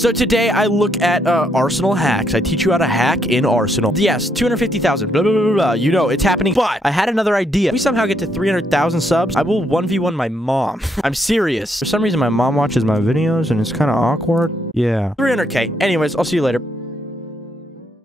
So today I look at uh, Arsenal hacks. I teach you how to hack in Arsenal. Yes, 250,000, blah, blah, blah, blah. You know, it's happening. But I had another idea. If we somehow get to 300,000 subs, I will 1v1 my mom. I'm serious. For some reason, my mom watches my videos and it's kind of awkward. Yeah. 300k. Anyways, I'll see you later.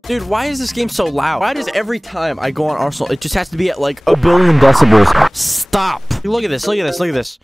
Dude, why is this game so loud? Why does every time I go on Arsenal, it just has to be at like a billion decibels? Stop. Look at this, look at this, look at this.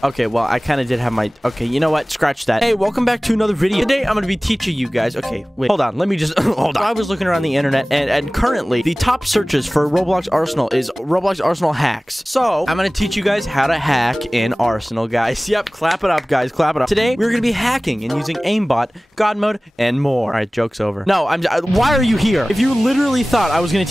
Okay, well, I kind of did have my... Okay, you know what? Scratch that. Hey, welcome back to another video. Today, I'm going to be teaching you guys... Okay, wait. Hold on. Let me just... hold on. I was looking around the internet, and, and currently, the top searches for Roblox Arsenal is Roblox Arsenal hacks. So, I'm going to teach you guys how to hack in Arsenal, guys. Yep, clap it up, guys. Clap it up. Today, we're going to be hacking and using aimbot, god mode, and more. All right, joke's over. No, I'm... I, why are you here? If you literally thought I was going to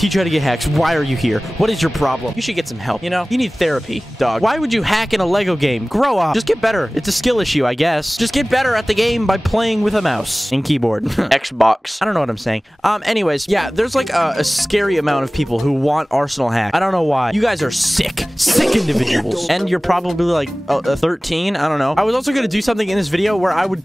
teach you how to get hacks, why are you here? What is your problem? You should get some help, you know? You need therapy, dog. Why would you hack in a Lego game? Grow up. Just get better. It's a skill issue, I guess. Just get better at the game by playing with a mouse and keyboard. Xbox. I don't know what I'm saying. Um, anyways, yeah, there's like a, a scary amount of people who want Arsenal hack. I don't know why. You guys are sick. Sick individuals. And you're probably like uh, 13. I don't know. I was also going to do something in this video where I would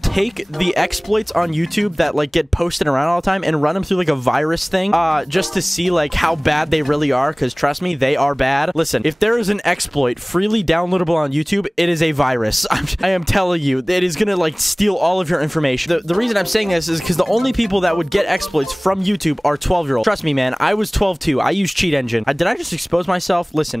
take the exploits on YouTube that like get posted around all the time and run them through like a virus thing uh, just to see like how bad they really are. Because trust me, they are bad. Listen, if there is an exploit freely downloadable on YouTube, it is a virus. I'm, I am telling you, it is gonna like steal all of your information. The, the reason I'm saying this is because the only people that would get exploits from YouTube are 12 year olds. Trust me, man. I was 12 too. I use Cheat Engine. I, did I just expose myself? Listen,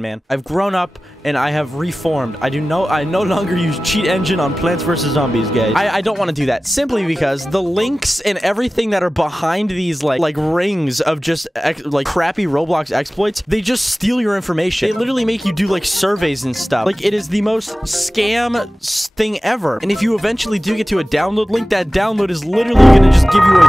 man. I've grown up and I have reformed. I do no. I no longer use Cheat Engine on Plants vs Zombies, guys. I, I don't want to do that simply because the links and everything that are behind these like like rings of just like crappy Roblox exploits, they just steal your information. They literally make you do like surveys and stuff. Like it is the most scam thing ever. And if you eventually do get to a download link, that download is literally going to just give you a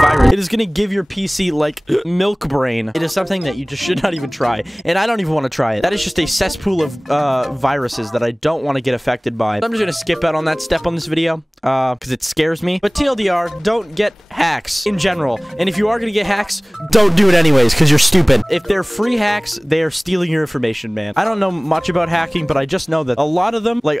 virus. It is going to give your PC like milk brain. It is something that you just should not even try. And I don't even want to try it. That is just a cesspool of uh, viruses that I don't want to get affected by. So I'm just going to skip out on that step on this video uh, because it scares me. But TLDR, don't get hacks in general. And if you are going to get hacks, don't do it anyways because you're stupid. If they're free hacks, they are stealing your information, man. I don't know much about hacking, but I just know that a lot of them, like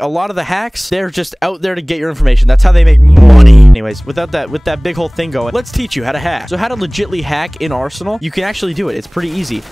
a lot of the hacks, they're just out there to get your information. That's how they make money. Anyways, without that, with that big whole thing going, let's teach you how to hack. So how to legitly hack in Arsenal. You can actually do it. It's pretty easy.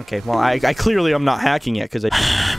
Okay, well, I, clearly I clearly am not hacking yet because I...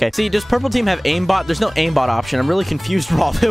Okay. See, does purple team have aimbot? There's no aimbot option. I'm really confused, Rob.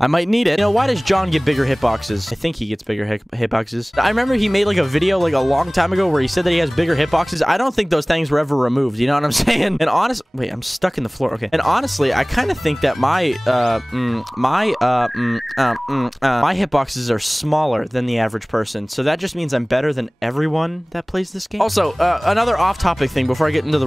I might need it. You know, why does John get bigger hitboxes? I think he gets bigger hitboxes. I remember he made like a video like a long time ago where he said that he has bigger hitboxes. I don't think those things were ever removed. You know what I'm saying? And honest, wait, I'm stuck in the floor. Okay. And honestly, I kind of think that my, uh, mm, my, uh, mm, uh, mm, uh, my hitboxes are smaller than the average person. So that just means I'm better than everyone that plays this game. Also, uh, another off-topic thing before I get into the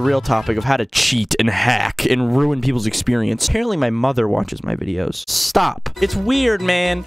real topic of how to cheat and hack and ruin people's experience. Apparently my mother watches my videos. Stop. It's weird, man.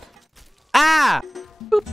Ah! Boop.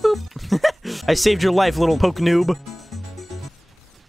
Boop. I saved your life, little poke noob.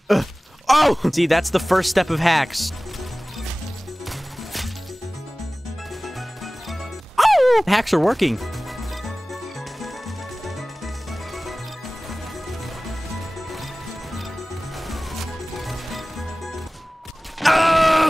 Ugh. Oh! See, that's the first step of hacks. Oh! Hacks are working.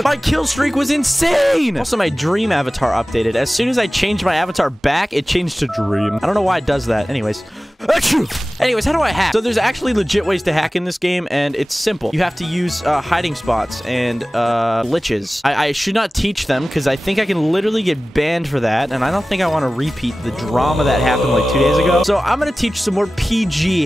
My kill streak was insane! Also, my dream avatar updated. As soon as I changed my avatar back, it changed to dream. I don't know why it does that. Anyways. Anyways, how do I hack? So there's actually legit ways to hack in this game, and it's simple. You have to use uh, hiding spots and uh, glitches. I, I should not teach them, because I think I can literally get banned for that, and I don't think I want to repeat the drama that happened like two days ago. So I'm going to teach some more PG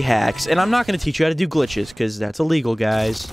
hacks, and I'm not going to teach you how to do glitches, because that's illegal, guys.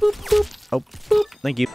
Boop, boop. Oh, boop. Thank you.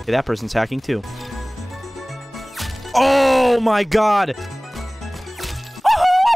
Okay, that person's hacking too. Oh my god!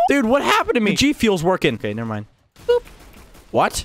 Dude, what happened to me? The G Fuel's working. Okay, never mind. Boop. What?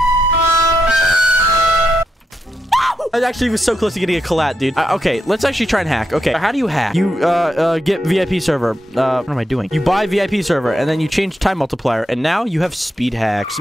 I actually was so close to getting a collat, dude. Uh, okay, let's actually try and hack. Okay, how do you hack? You uh, uh, get VIP server. Uh, what am I doing? You buy VIP server, and then you change time multiplier, and now you have speed hacks.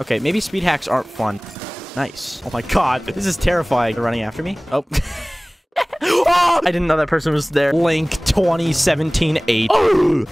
Okay, maybe speed hacks aren't fun. Nice. Oh my god, this is terrifying. They're running after me? Oh. oh! I didn't know that person was there. Link 2017 8. Oh!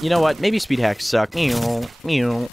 You know what? Maybe speed hacks suck. Meow, meow.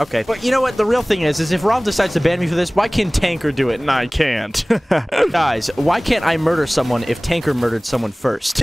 Okay. But you know what? The real thing is, is if Rob decides to ban me for this, why can Tanqr do it and I can't? Guys, why can't I murder someone if Tanqr murdered someone first?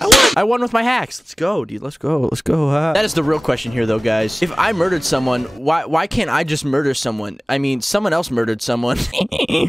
I won. I won with my hacks. Let's go, dude. Let's go. Let's go. Uh. That is the real question here, though, guys. If I murdered someone, why why can't I just murder someone? I mean, someone else murdered someone.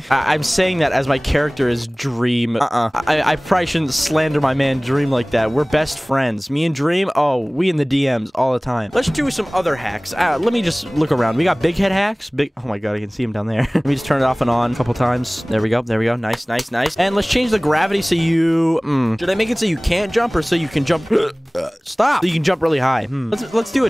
I, am saying that as my character is Dream. Uh-uh. I, I probably shouldn't slander my man Dream like that. We're best friends. Me and Dream, oh, we in the DMs all the time. Let's do some other hacks. Uh, let me just look around. We got big head hacks. Big. Oh my god, I can see him down there. let me just turn it off and on a couple times. There we go. There we go. Nice, nice, nice. And let's change the gravity so you. Mm, should I make it so you can't jump or so you can jump? Stop. So you can jump really high. Hmm. Let's let's do a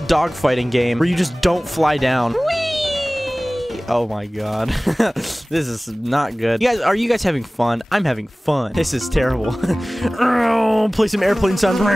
dog fighting game where you just don't fly down. Whee! Oh my god. this is not good. You guys, are you guys having fun? I'm having fun. This is terrible. Play some airplane sounds. I'm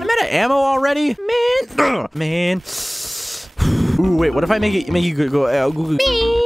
out of ammo already? Man. Man. Ooh, wait, what if I make it make you go, go, uh, go, go.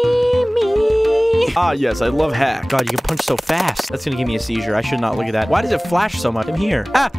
Ah, yes, I love hack. God, you can punch so fast. That's gonna give me a seizure. I should not look at that. Why does it flash so much? I'm here. Ah!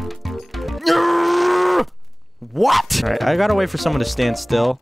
What? All right, I gotta wait for someone to stand still.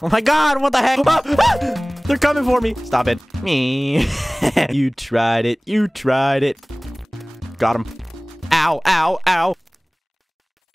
Oh my god, what the heck? Ah, ah, they're coming for me. Stop it. Me. you tried it. You tried it. Got him. Ow, ow, ow.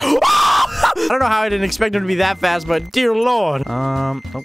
I don't know how I didn't expect him to be that fast, but dear lord. Um, oh.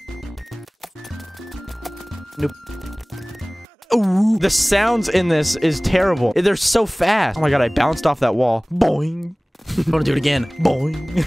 Ooh, the sounds in this is terrible. They're so fast. Oh my god, I bounced off that wall. Boing. I want to do it again. Boing.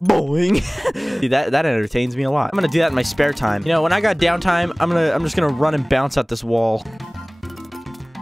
Boing. Dude, that that entertains me a lot. I'm gonna do that in my spare time. You know, when I got downtime, I'm gonna I'm just gonna run and bounce at this wall.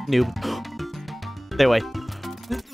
Noob. Stay away.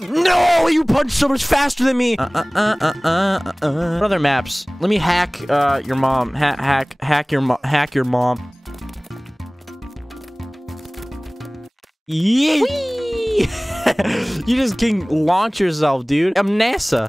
No, you punch so much faster than me. Uh, uh, uh, uh, uh, uh. What other maps? Let me hack uh your mom. Ha hack hack your mom. Hack your mom. Yee! you just can launch yourself, dude. I'm NASA.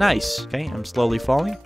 Nice. Okay, I'm slowly falling.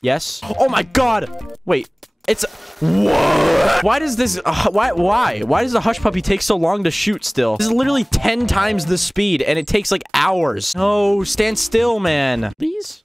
Yes. Oh my god! Wait, it's... What? Why does this... Uh, why? Why? Why does the Hush Puppy take so long to shoot still? This is literally 10 times the speed, and it takes like hours. Oh, stand still, man. Please?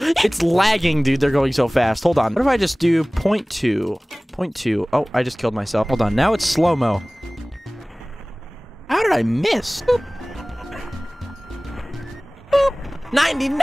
It's lagging, dude. They're going so fast. Hold on. What if I just do point two? Point. Oh, I just killed myself. Hold on. Now it's slow-mo. How did I miss? Boop. Boop. 99!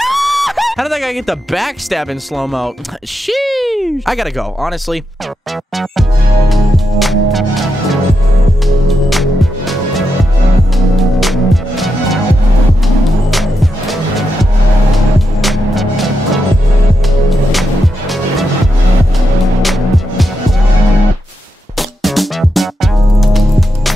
How did that guy get the backstab in slow-mo? Sheesh. I gotta go, honestly.